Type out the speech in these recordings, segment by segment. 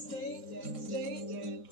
stay dead, stay dead.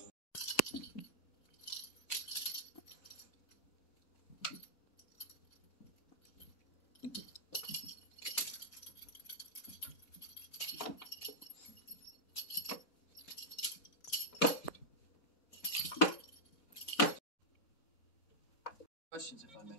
Questions, if I may.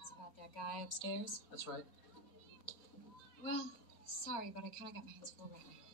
It's about that guy upstairs. That's right. Well, sorry, but I kind of got my hands full right now.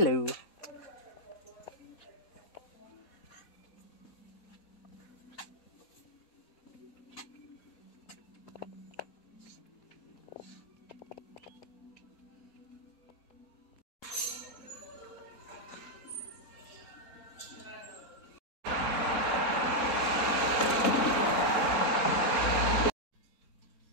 Hello.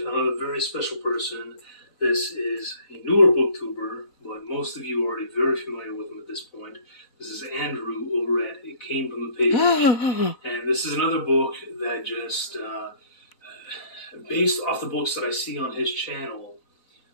Another very special person. This is a newer booktuber, but most of you are already very familiar with him at this point. This is Andrew over at It Came From the Paper. and this is another book that just, uh, uh, based off the books that I see on his channel,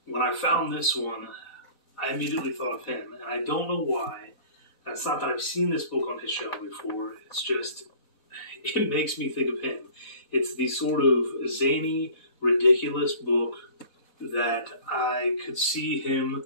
when I found this one, I immediately thought of him. And I don't know why. That's not that I've seen this book on his channel before. It's just, it makes me think of him. It's the sort of zany, ridiculous book that I could see him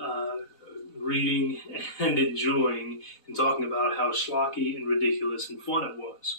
uh, reading and enjoying and talking about how schlocky and ridiculous and fun it was.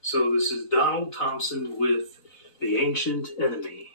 So this is Donald Thompson with The Ancient Enemy.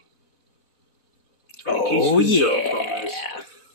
And he keeps Oh, yeah.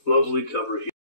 lovely cover here.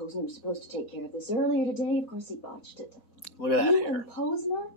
Posner was supposed to take care of this earlier today. Of course, he botched it. Look at that you hair. and Posner?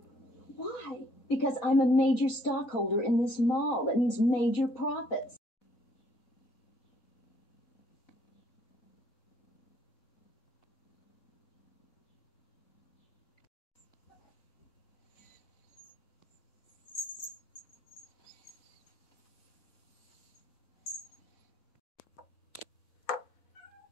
Why? Because I'm a major stockholder in this mall. That means major profits.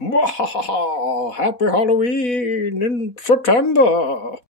Happy Halloween in September.